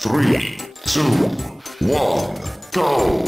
Three, two, one, go!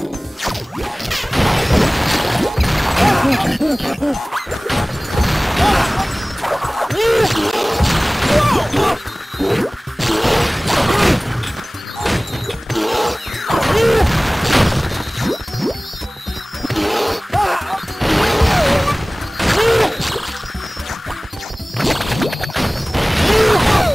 You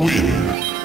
win!